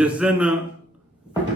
ਜਿਸ ਦਿਨ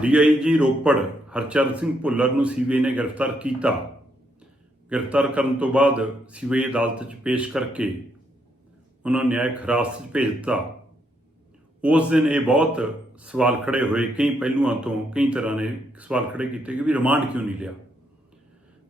ਡੀਆਈਜੀ ਰੋਪੜ ਹਰਚਰਨ ਸਿੰਘ ਭੁੱਲਰ ਨੂੰ ਸੀਬੀਆਈ ਨੇ ਗ੍ਰਿਫਤਾਰ ਕੀਤਾ, ਗ੍ਰਿਫਤਾਰ ਕਰਨ ਤੋਂ ਬਾਅਦ ਸੀਬੀਆਈ ਅਦਾਲਤ 'ਚ ਪੇਸ਼ ਕਰਕੇ ਉਹਨਾਂ ਨਿਆਇਕ ਹਿਰਾਸਤ 'ਚ ਭੇਜ ਦਿੱਤਾ। ਉਸ ਦਿਨ ਇਹ ਬਹੁਤ ਸਵਾਲ ਖੜੇ ਹੋਏ, ਕਈ ਪਹਿਲੂਆਂ ਤੋਂ ਕਈ ਤਰ੍ਹਾਂ ਨੇ ਸਵਾਲ ਖੜੇ ਕੀਤੇ ਕਿ ਵੀ ਰਿਮਾਂਡ ਕਿਉਂ ਨਹੀਂ ਲਿਆ?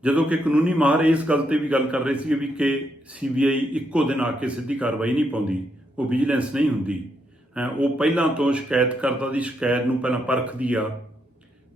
ਜਦੋਂ ਕਿ ਕਾਨੂੰਨੀ ਮਾਹਰ ਇਸ ਗੱਲ ਤੇ ਵੀ ਗੱਲ ਕਰ ਰਹੇ ਸੀ ਵੀ ਕਿ ਸੀਬੀਆਈ ਇੱਕੋ ਦਿਨ ਆ ਕੇ ਸਿੱਧੀ ਕਾਰਵਾਈ ਨਹੀਂ ਪਾਉਂਦੀ, ਉਹ ਵਿਜੀਲੈਂਸ ਨਹੀਂ ਹੁੰਦੀ। ਉਹ ਪਹਿਲਾਂ ਤੋਂ ਸ਼ਿਕਾਇਤਕਰਤਾ ਦੀ ਸ਼ਿਕਾਇਤ ਨੂੰ ਪਹਿਲਾਂ ਪਰਖਦੀ ਆ,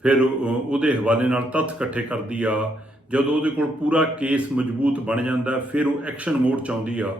ਫਿਰ ਉਹਦੇ ਹਵਾਲੇ ਨਾਲ ਤੱਥ ਇਕੱਠੇ ਕਰਦੀ ਆ। ਜਦੋਂ ਉਹਦੇ ਕੋਲ ਪੂਰਾ ਕੇਸ ਮਜ਼ਬੂਤ ਬਣ ਜਾਂਦਾ, ਫਿਰ ਉਹ ਐਕਸ਼ਨ ਮੋਡ ਚ ਆਉਂਦੀ ਆ।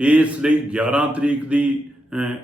ਇਸ ਲਈ 11 ਤਰੀਕ ਦੀ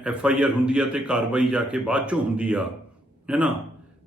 ਐਫ ਆਈ ਆਰ ਹੁੰਦੀ ਆ ਤੇ ਕਾਰਵਾਈ ਜਾ ਕੇ ਬਾਅਦ ਚੋਂ ਹੁੰਦੀ ਆ, ਹੈ ਨਾ?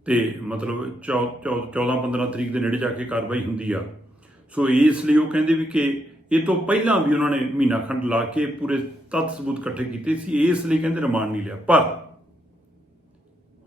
ਤੇ ਮਤਲਬ 14 15 ਤਰੀਕ ਦੇ ਨੇੜੇ ਜਾ ਕੇ ਕਾਰਵਾਈ ਹੁੰਦੀ ਆ। ਸੋ ਇਸ ਲਈ ਉਹ ਕਹਿੰਦੇ ਵੀ ਕਿ ਇਹ ਤੋਂ ਪਹਿਲਾਂ ਵੀ ਉਹਨਾਂ ਨੇ ਮਹੀਨਾ ਖੰਡ ਲਾ ਕੇ ਪੂਰੇ ਤੱਤ ਸਬੂਤ ਇਕੱਠੇ ਕੀਤੇ ਸੀ ਇਸ ਲਈ ਕਹਿੰਦੇ ਰਿਮਾਂਡ ਨਹੀਂ ਲਿਆ। ਪਰ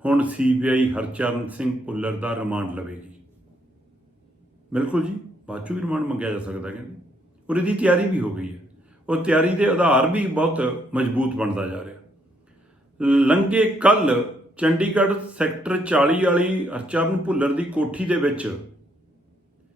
ਹੁਣ ਸੀਬੀਆਈ ਹਰਚਰਨ ਸਿੰਘ ਭੁੱਲਰ ਦਾ ਰਿਮਾਂਡ ਲਵੇਗੀ। ਬਿਲਕੁਲ ਜੀ, ਬਾਅਦ ਚੋਂ ਵੀ ਰਿਮਾਂਡ ਮੰਗਿਆ ਜਾ ਸਕਦਾ ਕਹਿੰਦੇ। ਔਰ ਇਹਦੀ ਤਿਆਰੀ ਵੀ ਹੋ ਗਈ ਹੈ। ਉਹ ਤਿਆਰੀ ਦੇ ਆਧਾਰ ਵੀ ਬਹੁਤ ਮਜ਼ਬੂਤ ਬਣਦਾ ਜਾ ਰਿਹਾ। ਲੰਗੇ ਕੱਲ ਚੰਡੀਗੜ੍ਹ ਸੈਕਟਰ 40 ਵਾਲੀ ਹਰਚਰਨ ਭੁੱਲਰ ਦੀ ਕੋਠੀ ਦੇ ਵਿੱਚ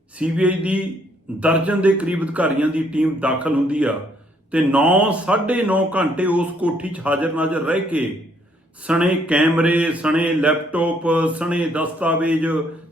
ਸੀਬੀਆਈ ਦੀ ਦਰਜਨ ਦੇ ਕਰੀਬ ਅਧਿਕਾਰੀਆਂ ਦੀ ਟੀਮ ਦਾਖਲ ਹੁੰਦੀ ਆ ਤੇ 9 9.5 ਘੰਟੇ ਉਸ ਕੋਠੀ 'ਚ ਹਾਜ਼ਰ ਨਾਜ਼ਰ ਰਹਿ ਕੇ ਸਣੇ ਕੈਮਰੇ, ਸਣੇ ਲੈਪਟਾਪ, ਸਣੇ ਦਸਤਾਵੇਜ਼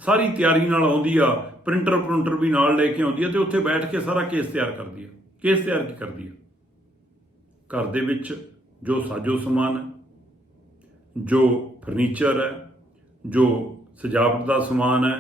ਸਾਰੀ ਤਿਆਰੀ ਨਾਲ ਆਉਂਦੀ ਆ, ਪ੍ਰਿੰਟਰ ਪ੍ਰਿੰਟਰ ਵੀ ਨਾਲ ਲੈ ਕੇ ਆਉਂਦੀ ਆ ਤੇ ਉੱਥੇ ਬੈਠ ਕੇ ਸਾਰਾ ਕੇਸ ਤਿਆਰ ਕਰਦੀ ਆ, ਕੇਸ ਤਿਆਰ ਕੀ ਕਰਦੀ ਆ? ਘਰ ਦੇ ਵਿੱਚ ਜੋ ਸਾਜੋ ਸਮਾਨ ਹੈ, ਜੋ ਫਰਨੀਚਰ ਹੈ, ਜੋ ਸਜਾਵਟ ਦਾ ਸਮਾਨ ਹੈ,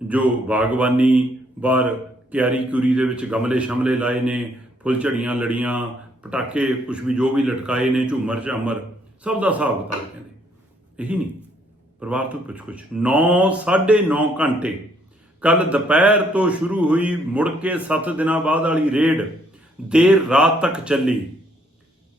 ਜੋ ਬਾਗਬਾਨੀ, ਬਾਹਰ ਕਿਆਰੀ ਕਿਉਰੀ ਦੇ ਵਿੱਚ ਗਮਲੇ ਸ਼ਮਲੇ ਲਾਏ ਨੇ, ਫੁੱਲ ਝੜੀਆਂ ਲੜੀਆਂ, ਪਟਾਕੇ ਕੁਝ ਵੀ ਜੋ ਵੀ ਲਟਕਾਏ ਨੇ, ਝੂਮਰ ਝਾਮਰ, ਸਭ ਦਾ ਹਿਸਾਬ ਕਿਤਾਬ ਕਹਿੰਦੇ। ਇਹੀ ਨਹੀਂ। ਪਰਿਵਾਰ ਤੋਂ ਪੁੱਛ ਕੁਛ। 9 9.5 ਘੰਟੇ। ਕੱਲ ਦੁਪਹਿਰ ਤੋਂ ਸ਼ੁਰੂ ਹੋਈ ਮੁੜ ਕੇ 7 ਦਿਨਾਂ ਬਾਅਦ ਵਾਲੀ ਰੇਡ। ਦੇਰ ਰਾਤ ਤੱਕ ਚੱਲੀ।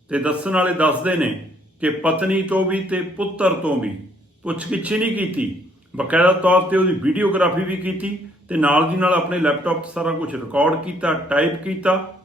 ਤੇ ਦੱਸਣ ਵਾਲੇ ਦੱਸਦੇ ਨੇ ਕਿ ਪਤਨੀ ਤੋਂ ਵੀ ਤੇ ਪੁੱਤਰ ਤੋਂ ਵੀ ਪੁੱਛਗਿੱਛ ਹੀ ਨਹੀਂ ਕੀਤੀ। ਬਕਾਇਦਾ ਤੌਰ ਤੇ ਉਹਦੀ ਵੀਡੀਓਗ੍ਰਾਫੀ ਵੀ ਕੀਤੀ। ਤੇ ਨਾਲ ਦੀ ਨਾਲ ਆਪਣੇ ਲੈਪਟਾਪ 'ਤੇ ਸਾਰਾ ਕੁਝ ਰਿਕਾਰਡ ਕੀਤਾ ਟਾਈਪ ਕੀਤਾ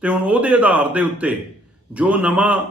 ਤੇ ਹੁਣ ਉਹਦੇ ਆਧਾਰ ਦੇ ਉੱਤੇ ਜੋ ਨਵਾਂ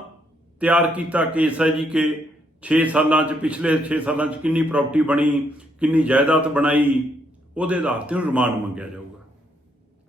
ਤਿਆਰ ਕੀਤਾ ਕੇਸ ਹੈ ਜੀ ਕਿ 6 ਸਾਲਾਂ 'ਚ, ਪਿਛਲੇ 6 ਸਾਲਾਂ 'ਚ ਕਿੰਨੀ ਪ੍ਰਾਪਰਟੀ ਬਣੀ, ਕਿੰਨੀ ਜਾਇਦਾਦ ਬਣਾਈ, ਉਹਦੇ ਆਧਾਰ ਤੇ ਹੁਣ ਰਿਮਾਂਡ ਮੰਗਿਆ ਜਾਊਗਾ।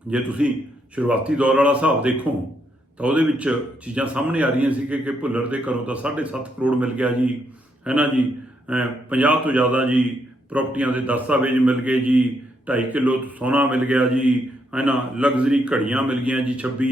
ਜੇ ਤੁਸੀਂ ਸ਼ੁਰੂਆਤੀ ਦੌਰ ਵਾਲਾ ਹਿਸਾਬ ਦੇਖੋ, ਤਾਂ ਉਹਦੇ ਵਿੱਚ ਚੀਜ਼ਾਂ ਸਾਹਮਣੇ ਆ ਰਹੀਆਂ ਸੀ ਕਿ ਭੁੱਲਰ ਦੇ ਘਰੋਂ ਤਾਂ 7.5 ਕਰੋੜ ਮਿਲ ਗਿਆ ਜੀ, ਹੈ ਨਾ ਜੀ? ਅਹ 50 ਤੋਂ ਜ਼ਿਆਦਾ ਜੀ ਪ੍ਰਾਪਰਟੀਆਂ ਦੇ ਦਸਤਾਵੇਜ਼ ਮਿਲ ਗਏ ਜੀ 2.5 ਕਿਲੋ ਸੋਨਾ ਮਿਲ ਗਿਆ ਜੀ ਹੈ ਨਾ? ਲਗਜ਼ਰੀ ਘੜੀਆਂ ਮਿਲ ਗਈਆਂ ਜੀ 26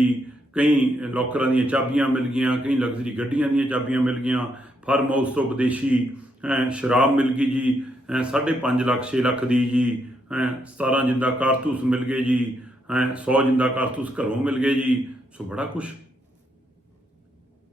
ਕਈ ਲੋਕਰਾਂ ਦੀਆਂ ਚਾਬੀਆਂ ਮਿਲ ਗਈਆਂ ਕਈ ਲਗਜ਼ਰੀ ਗੱਡੀਆਂ ਦੀਆਂ ਚਾਬੀਆਂ ਮਿਲ ਗਈਆਂ ਫਾਰਮ ਹਾਊਸ ਤੋਂ ਵਿਦੇਸ਼ੀ ਹੈਂ, ਸ਼ਰਾਬ ਮਿਲ ਗਈ ਜੀ ਹੈਂ, 5.5 ਲੱਖ 6 ਲੱਖ ਦੀ ਜੀ ਹੈਂ, 17 ਜਿੰਦਾ ਕਾਰਤੂਸ ਮਿਲ ਗਏ ਜੀ ਹੈਂ, 100 ਜਿੰਦਾ ਕਾਰਤੂਸ ਘਰੋਂ ਮਿਲ ਗਏ ਜੀ ਸੋ ਬੜਾ ਕੁਝ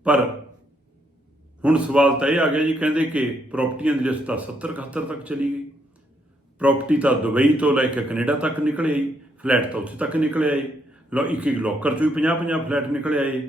ਪਰ ਹੁਣ ਸਵਾਲ ਤਾਂ ਇਹ ਆ ਗਿਆ ਜੀ ਕਹਿੰਦੇ ਕਿ ਪ੍ਰਾਪਰਟੀਆਂ ਦੀ ਲਿਸਟ ਤਾਂ 70 71 ਤੱਕ ਚਲੀ ਗਈ। ਪ੍ਰਾਪਰਟੀ ਤਾਂ ਦੁਬਈ ਤੋਂ ਲੈ ਕੇ ਕੈਨੇਡਾ ਤੱਕ ਨਿਕਲ ਆਈ ਫਲੈਟ ਤਾਂ ਉੱਥੇ ਤੱਕ ਨਿਕਲ ਆਏ। ਲੋ ਇੱਕ ਇੱਕ ਲੋਕਰ ਚੋਂ ਹੀ 50 50 ਫਲੈਟ ਨਿਕਲ ਆਏ,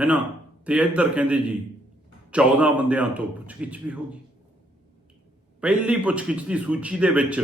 ਹੈ ਨਾ? ਤੇ ਇੱਧਰ ਕਹਿੰਦੇ ਜੀ 14 ਬੰਦਿਆਂ ਤੋਂ ਪੁੱਛਗਿੱਛ ਵੀ ਹੋ ਗਈ। ਪਹਿਲੀ ਪੁੱਛਗਿੱਛ ਦੀ ਸੂਚੀ ਦੇ ਵਿੱਚ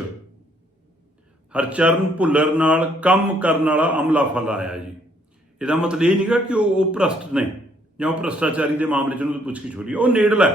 ਹਰਚਰਨ ਭੁੱਲਰ ਨਾਲ ਕੰਮ ਕਰਨ ਵਾਲਾ ਅਮਲਾ ਫਲ ਆਇਆ ਜੀ। ਇਹਦਾ ਮਤਲਬ ਇਹ ਨਹੀਂਗਾ ਕਿ ਉਹ ਉਹ ਭ੍ਰਸ਼ਟ ਨੇ, ਜਾਂ ਉਹ ਭ੍ਰਸ਼ਟਾਚਾਰੀ ਦੇ ਮਾਮਲੇ 'ਚ ਉਹਨੂੰ ਪੁੱਛਗਿੱਛ ਹੋ ਰਹੀ ਹੈ। ਉਹ ਨੇੜਲਾ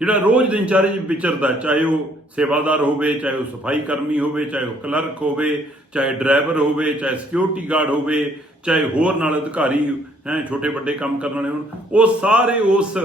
ਜਿਹੜਾ ਰੋਜ਼ ਦਿਨਚਾਰੇ 'ਚ ਵਿਚਰਦਾ, ਚਾਹੇ ਉਹ ਸੇਵਾਦਾਰ ਹੋਵੇ, ਚਾਹੇ ਉਹ ਸਫ਼ਾਈ ਕਰਮੀ ਹੋਵੇ, ਚਾਹੇ ਉਹ ਕਲਰਕ ਹੋਵੇ, ਚਾਹੇ ਡਰਾਈਵਰ ਹੋਵੇ, ਚਾਹੇ ਸਿਕਿਉਰਿਟੀ ਗਾਰਡ ਹੋਵੇ, ਚਾਹੇ ਹੋਰ ਨਾਲ ਅਧਿਕਾਰੀ, ਹੈ ਛੋਟੇ ਵੱਡੇ ਕੰਮ ਕਰਨ ਵਾਲੇ ਹੋਣ, ਉਹ ਸਾਰੇ ਉਸ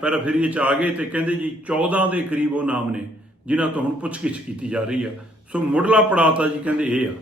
ਪੈਰਾਫੇਰੀਏ 'ਚ ਆ ਗਏ ਤੇ ਕਹਿੰਦੇ ਜੀ 14 ਦੇ ਕਰੀਬ ਉਹ ਨਾਮ ਨੇ, ਜਿਨ੍ਹਾਂ ਤੋਂ ਹੁਣ ਪੁੱਛਗਿੱਛ ਕੀਤੀ ਜਾ ਰਹੀ ਆ। ਸੋ ਮੁੱਢਲਾ ਪੜਾਅ ਤਾਂ ਜੀ ਕਹਿੰਦੇ ਇਹ ਆ।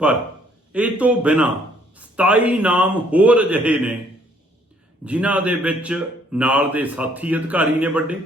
ਪਰ ਇਹ ਤੋਂ ਬਿਨਾ 27 ਨਾਮ ਹੋਰ ਅਜਿਹੇ ਨੇ, ਜਿਨ੍ਹਾਂ ਦੇ ਵਿੱਚ ਨਾਲ ਦੇ ਸਾਥੀ ਅਧਿਕਾਰੀ ਨੇ ਵੱਡੇ,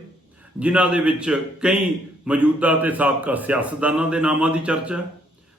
ਜਿਨ੍ਹਾਂ ਦੇ ਵਿੱਚ ਕਈ ਮੌਜੂਦਾ ਤੇ ਸਾਬਕਾ ਸਿਆਸਤਦਾਨਾਂ ਦੇ ਨਾਮਾਂ ਦੀ ਚਰਚਾ,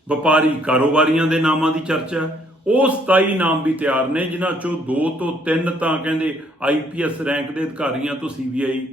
ਵਪਾਰੀ ਕਾਰੋਬਾਰੀਆਂ ਦੇ ਨਾਮਾਂ ਦੀ ਚਰਚਾ। ਉਹ 27 ਨਾਮ ਵੀ ਤਿਆਰ ਨੇ, ਜਿਨ੍ਹਾਂ ਚੋਂ 2 ਤੋਂ 3 ਤਾਂ ਕਹਿੰਦੇ ਆਈਪੀਐਸ ਰੈਂਕ ਦੇ ਅਧਿਕਾਰੀਆਂ ਤੋਂ ਸੀਬੀਆਈ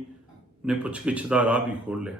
ਨੇ ਪੁੱਛਗਿੱਛ ਦਾ ਰਾਹ ਵੀ ਖੋਲ੍ਹ ਲਿਆ।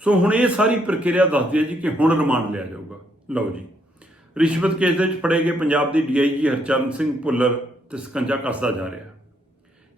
ਸੋ ਹੁਣ ਇਹ ਸਾਰੀ ਪ੍ਰਕਿਰਿਆ ਦੱਸਦੀ ਹੈ ਜੀ ਕਿ ਹੁਣ ਰਿਮਾਂਡ ਲਿਆ ਜਾਊਗਾ। ਲਓ ਜੀ, ਰਿਸ਼ਵਤ ਕੇਸ ਦੇ ਵਿੱਚ ਫੜੇ ਗਏ ਪੰਜਾਬ ਦੀ ਡੀਆਈਜੀ ਹਰਚਰਨ ਸਿੰਘ ਭੁੱਲਰ ਤੇ ਸਕੰਜਾ ਕੱਸਦਾ ਜਾ ਰਿਹਾ।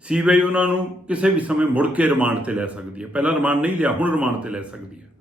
ਸੀਬੀਆਈ ਉਹਨਾਂ ਨੂੰ ਕਿਸੇ ਵੀ ਸਮੇਂ ਮੁੜ ਕੇ ਰਿਮਾਂਡ ਤੇ ਲੈ ਸਕਦੀ ਹੈ। ਪਹਿਲਾਂ ਰਿਮਾਂਡ ਨਹੀਂ ਲਿਆ, ਹੁਣ ਰਿਮਾਂਡ ਤੇ ਲੈ ਸਕਦੀ ਹੈ।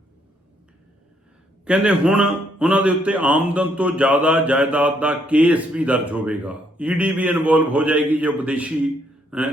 ਕਹਿੰਦੇ ਹੁਣ ਉਹਨਾਂ ਦੇ ਉੱਤੇ ਆਮਦਨ ਤੋਂ ਜ਼ਿਆਦਾ ਜਾਇਦਾਦ ਦਾ ਕੇਸ ਵੀ ਦਰਜ ਹੋਵੇਗਾ। ਈਡੀ ਵੀ ਇਨਵੋਲਵ ਹੋ ਜਾਏਗੀ ਜੇ ਵਿਦੇਸ਼ੀ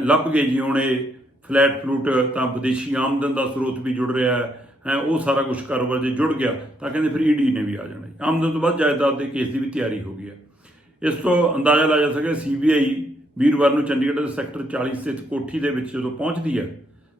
ਲੱਭ ਗਏ ਜੀ। ਹੁਣ ਇਹ ਫਲੈਟ ਫਲੂਟ ਤਾਂ ਵਿਦੇਸ਼ੀ ਆਮਦਨ ਦਾ ਸਰੋਤ ਵੀ ਜੁੜ ਰਿਹਾ ਹੈ। ਹੈ ਉਹ ਸਾਰਾ ਕੁਝ ਕਾਰੋਬਾਰ ਜੇ ਜੁੜ ਗਿਆ, ਤਾਂ ਕਹਿੰਦੇ ਫਿਰ ਈਡੀ ਨੇ ਵੀ ਆ ਜਾਣਾ ਆਮਦਨ ਤੋਂ ਬਾਅਦ ਜਾਇਦਾਦ ਦੇ ਕੇਸ ਦੀ ਵੀ ਤਿਆਰੀ ਹੋ ਗਈ ਹੈ। ਇਸ ਤੋਂ ਅੰਦਾਜ਼ਾ ਲਾਇਆ ਜਾ ਸਕਦਾ ਸੀਬੀਆਈ ਵੀਰਵਾਰ ਨੂੰ ਚੰਡੀਗੜ੍ਹ ਦੇ ਸੈਕਟਰ 40 ਸਥਿਤ ਕੋਠੀ ਦੇ ਵਿੱਚ ਜਦੋਂ ਪਹੁੰਚਦੀ ਹੈ,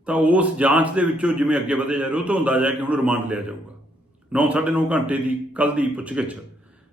ਤਾਂ ਉਸ ਜਾਂਚ ਦੇ ਵਿੱਚੋਂ ਜਿਵੇਂ ਅੱਗੇ ਵਧੇ ਜਾ ਰਿਹਾ ਉਹ ਤੋਂ ਹੁੰਦਾ ਹੈ ਕਿ ਹੁਣ ਰਿਮਾਂਡ ਲਿਆ ਜਾਊਗਾ। 9.5 ਘੰਟੇ ਦੀ ਕੱਲ ਦੀ ਪੁੱਛਗਿੱਛ।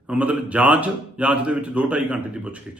ਮਤਲਬ ਜਾਂਚ ਜਾਂਚ ਦੇ ਵਿੱਚ 2.5 ਘੰਟੇ ਦੀ ਪੁੱਛਗਿੱਛ।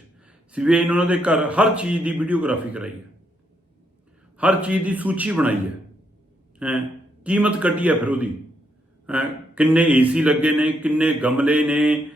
ਸੀਬੀਆਈ ਨੇ ਉਹਨਾਂ ਦੇ ਘਰ ਹਰ ਚੀਜ਼ ਦੀ ਵੀਡੀਓਗ੍ਰਾਫੀ ਕਰਾਈ ਹੈ। ਹਰ ਚੀਜ਼ ਦੀ ਸੂਚੀ ਬਣਾਈ ਹੈ। ਹੈ, ਕੀਮਤ ਕੱਢੀ ਹੈ ਫਿਰ ਉਹਦੀ। ਹੈਂ, ਕਿੰਨੇ ਏਸੀ ਲੱਗੇ ਨੇ, ਕਿੰਨੇ ਗਮਲੇ ਨੇ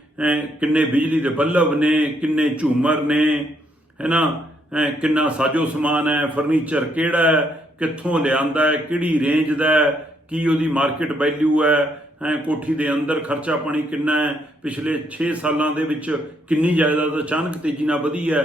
ਕਿੰਨੇ ਬਿਜਲੀ ਦੇ ਬੱਲਬ ਨੇ, ਕਿੰਨੇ ਝੂਮਰ ਨੇ ਹੈ ਨਾ ਹੈਂ ਕਿੰਨਾ ਸਾਜੋ ਸਮਾਨ ਹੈ ਫਰਨੀਚਰ ਕਿਹੜਾ ਹੈ ਕਿੱਥੋਂ ਲਿਆਂਦਾ ਹੈ ਕਿਹੜੀ ਰੇਂਜ ਦਾ ਹੈ ਕੀ ਉਹਦੀ ਮਾਰਕੀਟ ਵੈਲਿਊ ਹੈ ਹੈਂ ਕੋਠੀ ਦੇ ਅੰਦਰ ਖਰਚਾ ਪਾਣੀ ਕਿੰਨਾ ਹੈ ਪਿਛਲੇ 6 ਸਾਲਾਂ ਦੇ ਵਿੱਚ ਕਿੰਨੀ ਜਾਇਦਾਦ ਅਚਾਨਕ ਤੇਜ਼ੀ ਨਾਲ ਵਧੀ ਹੈ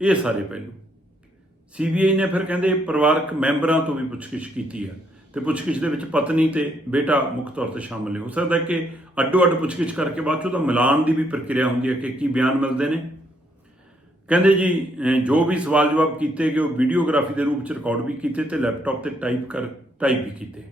ਇਹ ਸਾਰੇ ਪਹਿਲੂ। ਸੀਬੀਆਈ ਨੇ ਫਿਰ ਕਹਿੰਦੇ ਪਰਿਵਾਰਕ ਮੈਂਬਰਾਂ ਤੋਂ ਵੀ ਪੁੱਛਗਿੱਛ ਕੀਤੀ ਹੈ ਤੇ ਪੁੱਛਗਿੱਛ ਦੇ ਵਿੱਚ ਪਤਨੀ ਤੇ ਬੇਟਾ ਮੁੱਖ ਤੌਰ ਤੇ ਸ਼ਾਮਲ ਨੇ। ਹੋ ਸਕਦਾ ਕਿ ਅੱਡੋ ਅੱਡ ਪੁੱਛਗਿੱਛ ਕਰਕੇ ਬਾਅਦ ਚੋਂ ਤਾਂ ਮਿਲਾਨ ਦੀ ਵੀ ਪ੍ਰਕਿਰਿਆ ਹੁੰਦੀ ਹੈ ਕਿ ਕੀ ਬਿਆਨ ਮਿਲਦੇ ਨੇ। ਕਹਿੰਦੇ ਜੀ ਜੋ ਵੀ ਸਵਾਲ ਜਵਾਬ ਕੀਤੇ ਗਏ, ਉਹ ਵੀਡੀਓਗ੍ਰਾਫੀ ਦੇ ਰੂਪ ਚ ਰਿਕਾਰਡ ਵੀ ਕੀਤੇ ਤੇ ਲੈਪਟਾਪ ਤੇ ਟਾਈਪ ਕਰ ਟਾਈਪ ਵੀ ਕੀਤੇ।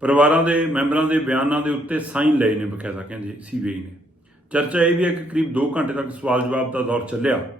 ਪਰਿਵਾਰਾਂ ਦੇ, ਮੈਂਬਰਾਂ ਦੇ ਬਿਆਨਾਂ ਦੇ ਉੱਤੇ ਸਾਈਨ ਲਏ ਨੇ ਬਕਾਇਦਾ, ਕਹਿੰਦੇ ਸੀਬੀਆਈ ਨੇ। ਚਰਚਾ ਇਹ ਵੀ ਹੈ ਕਿ ਕਰੀਬ 2 ਘੰਟੇ ਤੱਕ ਸਵਾਲ ਜਵਾਬ ਦਾ ਦੌਰ ਚੱਲਿਆ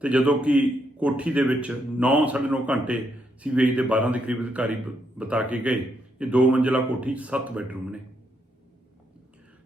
ਤੇ ਜਦੋਂ ਕਿ ਕੋਠੀ ਦੇ ਵਿੱਚ 9-9.5 ਘੰਟੇ ਸੀਬੀਆਈ ਦੇ 12 ਦੇ ਕਰੀਬ ਅਧਿਕਾਰੀ ਬ- ਬਤਾ ਕੇ ਗਏ, ਇਹ ਦੋ ਮੰਜ਼ਲਾ ਕੋਠੀ 7 ਬੈਡਰੂਮ ਨੇ।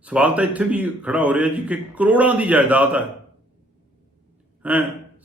ਸਵਾਲ ਤਾਂ ਇੱਥੇ ਵੀ ਖੜਾ ਹੋ ਰਿਹਾ ਜੀ ਕਿ ਕਰੋੜਾਂ ਦੀ ਜਾਇਦਾਦ ਹੈ। ਹੈ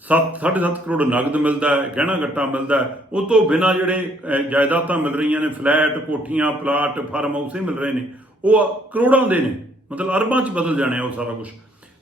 7 7.5 ਕਰੋੜ ਨਗਦ ਮਿਲਦਾ ਹੈ, ਗਹਿਣਾ ਗੱਟਾ ਮਿਲਦਾ ਹੈ। ਉਹ ਤੋਂ ਬਿਨਾ ਜਿਹੜੇ ਜਾਇਦਾਦਾਂ ਮਿਲ ਰਹੀਆਂ ਨੇ, ਫਲੈਟ, ਕੋਠੀਆਂ, ਪਲਾਟ, ਫਾਰਮ ਹਾਊਸ ਹੀ ਮਿਲ ਰਹੇ ਨੇ। ਉਹ ਕਰੋੜਾਂ ਦੇ ਨੇ, ਮਤਲਬ ਅਰਬਾਂ 'ਚ ਬਦਲ ਜਾਣੇ ਆ ਉਹ ਸਾਰਾ ਕੁਝ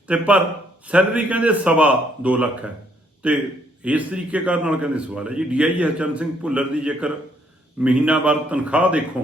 ਤੇ ਪਰ ਸੈਲਰੀ ਕਹਿੰਦੇ ਸਵਾ 2 ਲੱਖ ਹੈ। ਤੇ ਇਸ ਤਰੀਕੇ ਕਾਰ ਨਾਲ ਕਹਿੰਦੇ ਸਵਾਲ ਹੈ ਜੀ ਡੀਆਈ ਹਰਚੰਦ ਸਿੰਘ ਭੁੱਲਰ ਦੀ ਜੇਕਰ ਮਹੀਨਾਵਾਰ ਤਨਖਾਹ ਦੇਖੋ,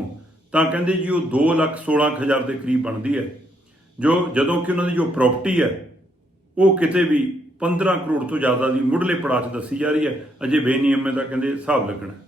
ਤਾਂ ਕਹਿੰਦੇ ਜੀ ਉਹ 2 ਲੱਖ 16 ਕੁ ਹਜ਼ਾਰ ਦੇ ਕਰੀਬ ਬਣਦੀ ਹੈ। ਜੋ ਜਦੋਂ ਕਿ ਉਹਨਾਂ ਦੀ ਜੋ ਪ੍ਰਾਪਰਟੀ ਹੈ, ਉਹ ਕਿਤੇ ਵੀ 15 ਕਰੋੜ ਤੋਂ ਜ਼ਿਆਦਾ ਦੀ ਮੁੱਢਲੇ ਪੜਾਅ 'ਚ ਦੱਸੀ ਜਾ ਰਹੀ ਹੈ। ਅਜੇ ਬੇਨਿਯਮੇ ਦਾ ਕਹਿੰਦੇ ਹਿਸਾਬ ਲੱਗਣਾ। ਹੈ।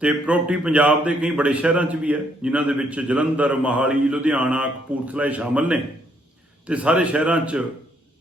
ਤੇ ਪ੍ਰਾਪਰਟੀ ਪੰਜਾਬ ਦੇ ਕਈ ਬੜੇ ਸ਼ਹਿਰਾਂ 'ਚ ਵੀ ਹੈ, ਜਿਨ੍ਹਾਂ ਦੇ ਵਿੱਚ ਜਲੰਧਰ, ਮੋਹਾਲੀ, ਲੁਧਿਆਣਾ, ਕਪੂਰਥਲਾ ਇਹ ਸ਼ਾਮਲ ਨੇ। ਤੇ ਸਾਰੇ ਸ਼ਹਿਰਾਂ 'ਚ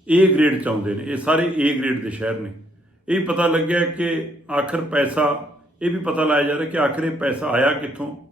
ਏ ਗ੍ਰੇਡ 'ਚ ਆਉਂਦੇ ਨੇ। ਇਹ ਸਾਰੇ ਏ ਗ੍ਰੇਡ ਦੇ ਸ਼ਹਿਰ ਨੇ। ਇਹ ਪਤਾ ਲੱਗਿਆ ਕਿ ਆਖਰ ਪੈਸਾ, ਇਹ ਵੀ ਪਤਾ ਲਾਇਆ ਜਾ ਰਿਹਾ ਕਿ ਆਖਰ ਇਹ ਪੈਸਾ ਆਇਆ ਕਿੱਥੋਂ,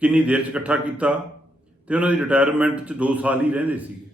ਕਿੰਨੀ ਦੇਰ 'ਚ ਇਕੱਠਾ ਕੀਤਾ ਤੇ ਉਹਨਾਂ ਦੀ ਰਿਟਾਇਰਮੈਂਟ 'ਚ 2 ਸਾਲ ਹੀ ਰਹਿੰਦੇ ਸੀਗੇ।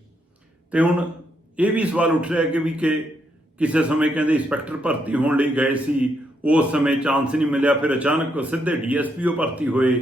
ਤੇ ਹੁਣ ਇਹ ਵੀ ਸਵਾਲ ਉੱਠ ਰਿਹਾ ਕਿ ਵੀ ਕਿ ਕਿਸੇ ਸਮੇਂ ਕਹਿੰਦੇ ਇੰਸਪੈਕਟਰ ਭਰਤੀ ਹੋਣ ਲਈ ਗਏ ਸੀ, ਉਸ ਸਮੇਂ ਚਾਂਸ ਨਹੀਂ ਮਿਲਿਆ, ਫਿਰ ਅਚਾਨਕ ਸਿੱਧੇ ਡੀਐਸਪੀਓ ਭਰਤੀ ਹੋਏ,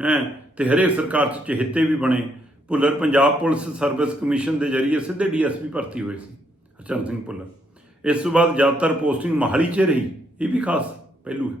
ਹੈ, ਤੇ ਹਰੇਕ ਸਰਕਾਰ 'ਚ ਚਹੇਤੇ ਵੀ ਬਣੇ। Bhullar Punjab police service commission ਦੇ ਜ਼ਰੀਏ ਸਿੱਧੇ ਡੀਐਸਪੀ ਭਰਤੀ ਹੋਏ ਸੀ ਹਰਚੰਦ ਸਿੰਘ ਭੁੱਲਰ। ਇਸ ਤੋਂ ਬਾਅਦ ਜ਼ਿਆਦਾਤਰ ਪੋਸਟਿੰਗ ਮਹਾਲੀ 'ਚ ਰਹੀ, ਇਹ ਵੀ ਖਾਸ ਪਹਿਲੂ ਹੈ।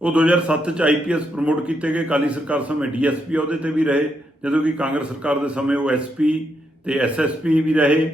ਉਹ 2007 ਚ ਆਈਪੀਐਸ ਪ੍ਰਮੋਟ ਕੀਤੇ ਗਏ ਕਾਲੀ ਸਰਕਾਰ ਸਮੇਂ ਡੀਐਸਪੀ ਉਹਦੇ ਤੇ ਵੀ ਰਹੇ, ਜਦੋਂ ਕਿ ਕਾਂਗਰਸ ਸਰਕਾਰ ਦੇ ਸਮੇਂ ਉਹ ਐਸਪੀ ਤੇ ਐਸਐਸਪੀ ਵੀ ਰਹੇ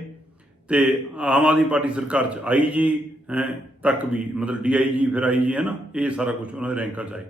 ਤੇ ਆਮ ਆਦਮੀ ਪਾਰਟੀ ਸਰਕਾਰ ਚ ਆਈਜੀ ਹੈ, ਤੱਕ ਵੀ, ਮਤਲਬ ਡੀਆਈਜੀ ਫਿਰ ਆਈਜੀ ਹੈ ਨਾ ਇਹ ਸਾਰਾ ਕੁਝ ਉਹਨਾਂ ਦੇ ਰੈਂਕਾਂ ਚ ਆਏ।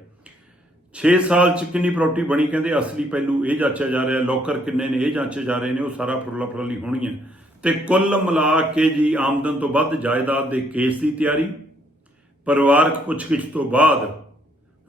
6 ਸਾਲ ਚ ਕਿੰਨੀ ਪ੍ਰਾਪਰਟੀ ਬਣੀ, ਕਹਿੰਦੇ ਅਸਲੀ ਪਹਿਲੂ ਇਹ ਜਾਂਚਿਆ ਜਾ ਰਿਹਾ, ਲੋਕਰ ਕਿੰਨੇ ਨੇ, ਇਹ ਜਾਂਚੇ ਜਾ ਰਹੇ ਨੇ, ਉਹ ਸਾਰਾ ਫਰਲਾ ਫਰਲੀ ਹੋਣੀ ਹੈ। ਤੇ ਕੁੱਲ ਮਿਲਾ ਕੇ ਜੀ ਆਮਦਨ ਤੋਂ ਵੱਧ ਜਾਇਦਾਦ ਦੇ ਕੇਸ ਦੀ ਤਿਆਰੀ, ਪਰਿਵਾਰਕ ਪੁੱਛਗਿੱਛ ਤੋਂ ਬਾਅਦ,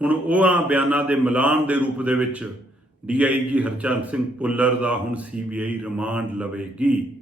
ਹੁਣ ਉਹਨਾਂ ਬਿਆਨਾਂ ਦੇ ਮਿਲਾਨ ਦੇ ਰੂਪ ਦੇ ਵਿੱਚ ਡੀਆਈਜੀ ਹਰਚੰਦ ਸਿੰਘ ਪੁੱਲਰ ਦਾ ਹੁਣ ਸੀਬੀਆਈ ਰਿਮਾਂਡ ਲਵੇਗੀ।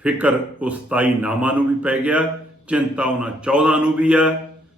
ਫਿਕਰ ਉਸ 27 ਨਾਮਾਂ ਨੂੰ ਵੀ ਪੈ ਗਿਆ, ਚਿੰਤਾ ਉਹਨਾਂ 14 ਨੂੰ ਵੀ ਹੈ,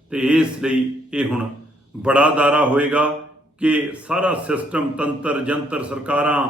ਤੇ ਇਸ ਲਈ ਇਹ ਹੁਣ ਬੜਾ ਦਾਰਾ ਹੋਏਗਾ ਕਿ ਸਾਰਾ ਸਿਸਟਮ, ਤੰਤਰ, ਜੰਤਰ, ਸਰਕਾਰਾਂ,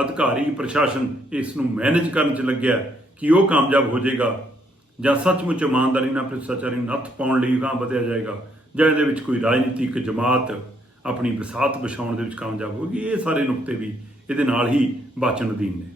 ਅਧਿਕਾਰੀ, ਪ੍ਰਸ਼ਾਸਨ ਇਸ ਨੂੰ ਮੈਨੇਜ ਕਰਨ 'ਚ ਲੱਗਿਆ ਕਿ ਉਹ ਕਾਮਯਾਬ ਹੋ ਜਾਏਗਾ ਜਾਂ ਸੱਚਮੁੱਚ ਇਮਾਨਦਾਰੀ ਨਾਲ ਭ੍ਰਿਸ਼ਟਾਚਾਰੀ ਨੂੰ ਨੱਥ ਪਾਉਣ ਲਈ ਗਾਂ ਵਧਿਆ ਜਾਏਗਾ ਜਾਂ ਇਹਦੇ ਵਿੱਚ ਕੋਈ ਰਾਜਨੀਤਿਕ ਜਮਾਤ ਆਪਣੀ ਵਿਸਾਤ ਵਿਛਾਉਣ ਦੇ ਵਿੱਚ ਕਾਮਯਾਬ ਹੋਗੀ ਇਹ ਸਾਰੇ ਨੁਕਤੇ ਵੀ ਇਹਦੇ ਨਾਲ ਹੀ ਬਾਚਣ ਅਧੀਨ ਨੇ।